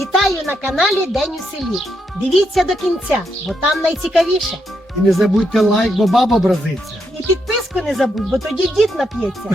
Вітаю на каналі День у селі. Дивіться до кінця, бо там найцікавіше. І не забудьте лайк, бо баба образиться. І підписку не забудь, бо тоді дід нап'ється.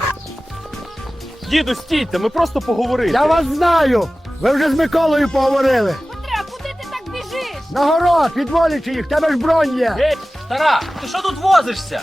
Діду, стійте, ми просто поговорили. Я вас знаю! Ви вже з Миколою поговорили. Петре, куди ти так біжиш? На город, відволічи їх, в тебе ж бронь є. Геть, стара, ти що тут возишся?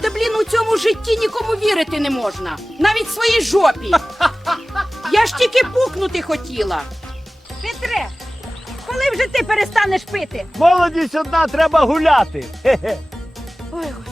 Та блін, у цьому житті нікому вірити не можна. Навіть своїй жопі. Я ж тільки пукнути хотіла. Петре, коли вже ти перестанеш пити? Молодість одна, треба гуляти. Ой, господи.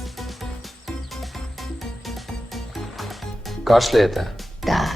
Кашляєте? Так,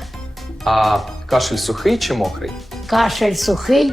А кашель сухий чи мокрий? кашель сухий,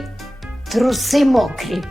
труси мокрі.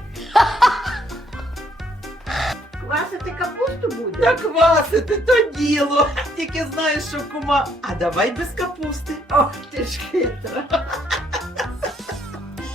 Квасити капусту буде? Та квасити то діло. Тільки знаєш, що кума. А давай без капусти. Ох, ти ж хитра.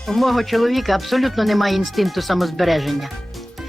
У мого чоловіка абсолютно немає інстинкту самозбереження.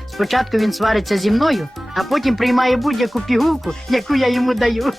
Спочатку він свариться зі мною, а потім приймає будь-яку пігулку, яку я йому даю.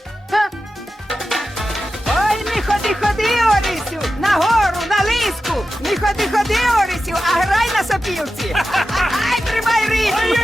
Ой, не ходи, ходи, Орисю, на гору, на лиску. Не ходи, ходи, Орисю, а грай на сопілці. Ай, тримай ритм.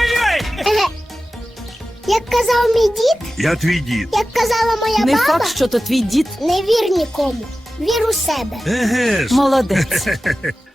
Як казав мій дід, Я твій дід. як казала моя Не баба, факт, що то твій дід. не вір нікому. Вір у себе. Еге ж. Молодець.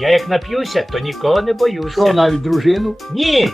Я як нап'юся, то нікого не боюся. Що, навіть дружину? Ні.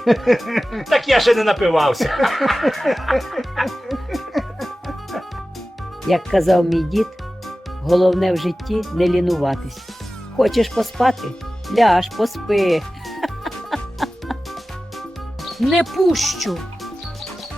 Так я ще не напивався. Як казав мій дід, головне в житті не лінуватись. Хочеш поспати? Ляж, поспи. Не пущу.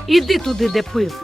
Іди туди, де пив.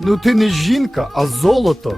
Ну ти не жінка, а золото.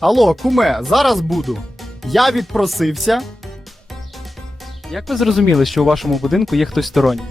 Алло, куме, зараз буду. Я відпросився. Як ви зрозуміли, що у вашому будинку є хтось сторонній?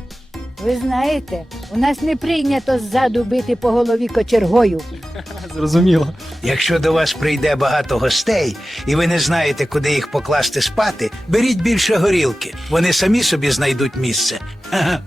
Ви знаєте, у нас не прийнято ззаду бити по голові кочергою. Зрозуміло. Якщо до вас прийде багато гостей, і ви не знаєте, куди їх покласти спати, беріть більше горілки. Вони самі собі знайдуть місце.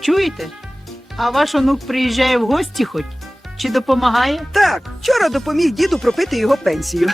Чуєте? А ваш онук приїжджає в гості хоч? Чи допомагає? Так, вчора допоміг діду пропити його пенсію.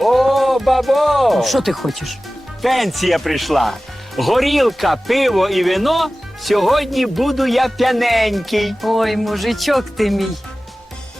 О, бабо! Що ти хочеш? Пенсія прийшла. Горілка, пиво і вино. Сьогодні буду я п'яненький. Ой, мужичок ти мій.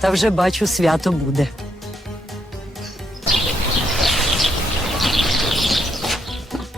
Та вже бачу, свято буде.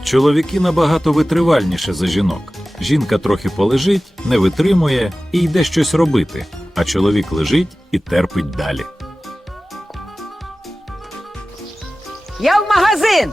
Чоловіки набагато витривальніше за жінок. Жінка трохи полежить, не витримує і йде щось робити, а чоловік лежить і терпить далі. Я в магазин.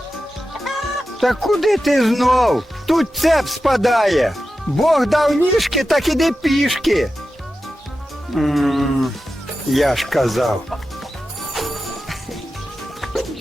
Та куди ти знов? Тут цеп спадає. Бог дав ніжки, так іди пішки. я ж казав.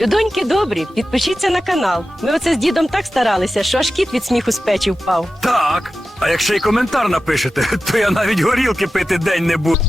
Доньки добрі, підпишіться на канал. Ми оце з дідом так старалися, що аж кіт від сміху з печі впав. Так. А якщо й коментар напишете, то я навіть горілки пити день не буду.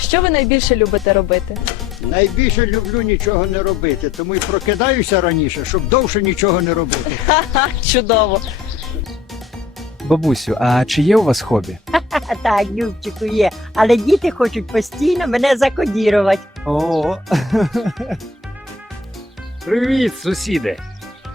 Що ви найбільше любите робити? Найбільше люблю нічого не робити, тому й прокидаюся раніше, щоб довше нічого не робити. Ха, чудово. Бабусю, а чи є у вас хобі? А так, Любчику є. Але діти хочуть постійно мене закодірувати. О. Привіт, сусіде.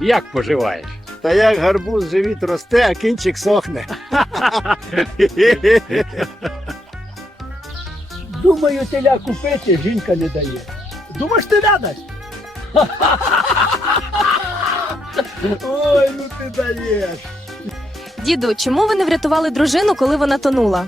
Як поживаєш? Та як гарбуз живіт росте, а кінчик сохне. Думаю, теля купити, жінка не дає. Думаєш, ти надасть? Ой, ну ти даєш. Діду, чому ви не врятували дружину, коли вона тонула?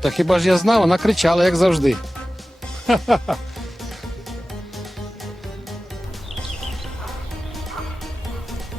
Та хіба ж я знав, вона кричала, як завжди.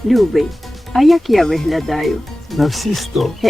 Любий, а як я виглядаю? На всі сто.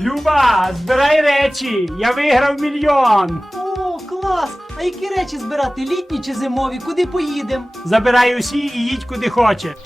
Люба, збирай речі! Я виграв мільйон! О, клас! А які речі збирати? Літні чи зимові? Куди поїдемо? Забирай усі і їдь куди хочеш.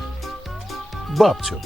Бабцю,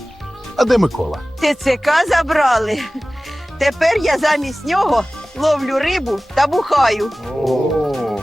а де Микола? ТЦК забрали. Тепер я замість нього ловлю рибу та бухаю. Петре,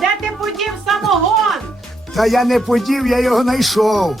де ти подів самогон? Та я не подів, я його знайшов.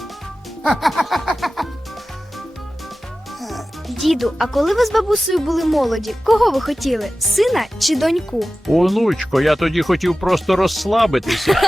Діду, а коли ви з бабусею були молоді, кого ви хотіли? Сина чи доньку? Онучко, я тоді хотів просто розслабитися.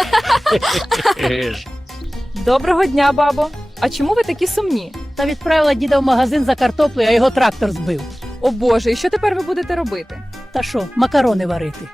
Доброго дня, бабо. А чому ви такі сумні? Та відправила діда в магазин за картоплею, а його трактор збив. О Боже, і що тепер ви будете робити? Та що, макарони варити?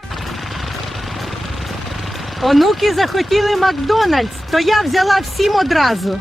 Онуки захотіли Макдональдс, то я взяла всім одразу.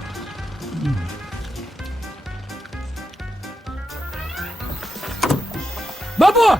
Бабо!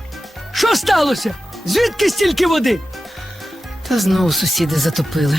Що сталося? Звідки стільки води? Та знову сусіди затопили.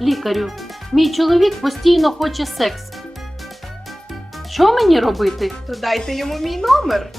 Лікарю, мій чоловік постійно хоче секс. Що мені робити? То дайте йому мій номер.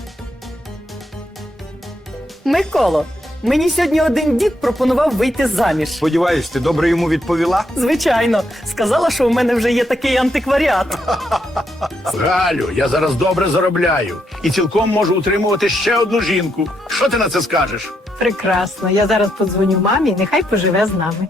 Миколо, мені сьогодні один дід пропонував вийти заміж. Сподіваюсь, ти добре йому відповіла? Звичайно, сказала, що у мене вже є такий антикваріат. Галю, я зараз добре заробляю і цілком можу утримувати ще одну жінку. Що ти на це скажеш? Прекрасно. Я зараз подзвоню мамі, нехай поживе з нами.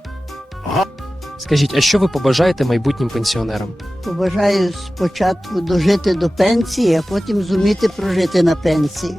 Скажіть, а що ви побажаєте майбутнім пенсіонерам? Побажаю спочатку дожити до пенсії, а потім зуміти прожити на пенсії.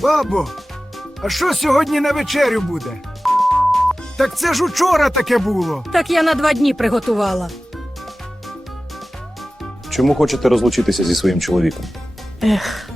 Бабо, а що сьогодні на вечерю буде? Так це ж учора таке було. Так я на два дні приготувала. Чому хочете розлучитися зі своїм чоловіком? Ех,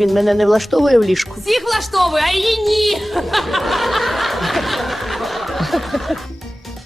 Він мене не влаштовує в ліжку. Всіх влаштовує, а її ні.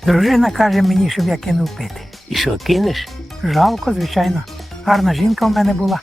Дружина каже мені, щоб я кинув пити. І що, кинеш? Жалко, звичайно. Гарна жінка в мене була.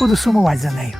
Буду сумувати за нею.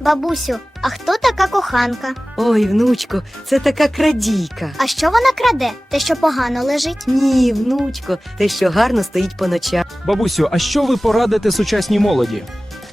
Бабусю, а хто така коханка? Ой, внучко, це така крадійка. А що вона краде? Те, що погано лежить? Ні, внучко, те, що гарно стоїть по ночах. Бабусю, а що ви порадите сучасній молоді?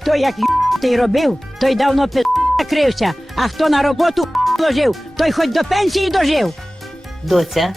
Хто як ти робив, той давно пи накрився, а хто на роботу ложив, той хоч до пенсії дожив. Доця,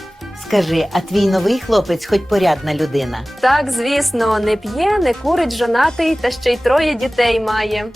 скажи, а твій новий хлопець хоч порядна людина? Так, звісно, не п'є, не курить, жонатий та ще й троє дітей має.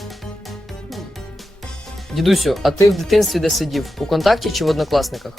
Дідусю, а ти в дитинстві де сидів? У контакті чи в однокласниках?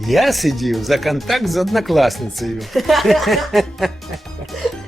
Я сидів за контакт з однокласницею.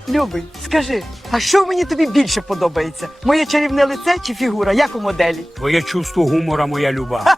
Любий, скажи, а що мені тобі більше подобається? Моє чарівне лице чи фігура, як у моделі? Твоє чувство гумора, моя люба.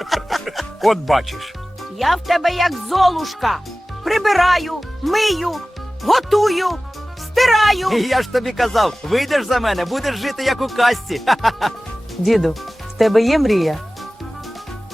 От бачиш. Я в тебе як золушка. Прибираю, мию, готую, стираю. Я ж тобі казав, вийдеш за мене, будеш жити як у касті. Діду, в тебе є мрія?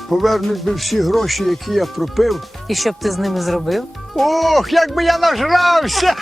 Повернуть би всі гроші, які я пропив. І що б ти з ними зробив? Ох, як би я нажрався!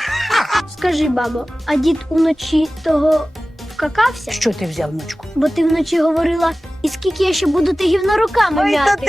Скажи, бабо, а дід уночі того вкакався? Що ти взяв, внучку? Бо ти вночі говорила, і скільки я ще буду ти гівно руками Ой, та мяти.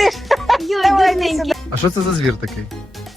ти Йой, Давай, дурненький. А що це за звір такий?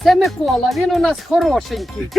Це Микола, він у нас хорошенький.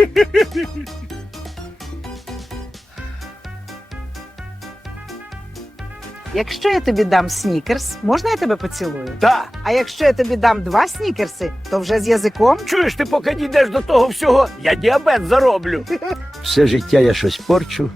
Якщо я тобі дам снікерс, можна я тебе поцілую? Так. А якщо я тобі дам два снікерси, то вже з язиком? Чуєш, ти поки дійдеш до того всього, я діабет зароблю. Все життя я щось порчу.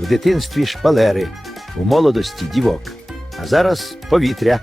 В дитинстві шпалери, у молодості дівок. А зараз повітря.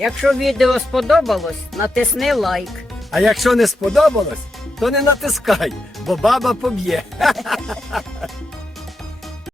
Якщо відео сподобалось, натисни лайк. А якщо не сподобалось, то не натискай, бо баба поб'є.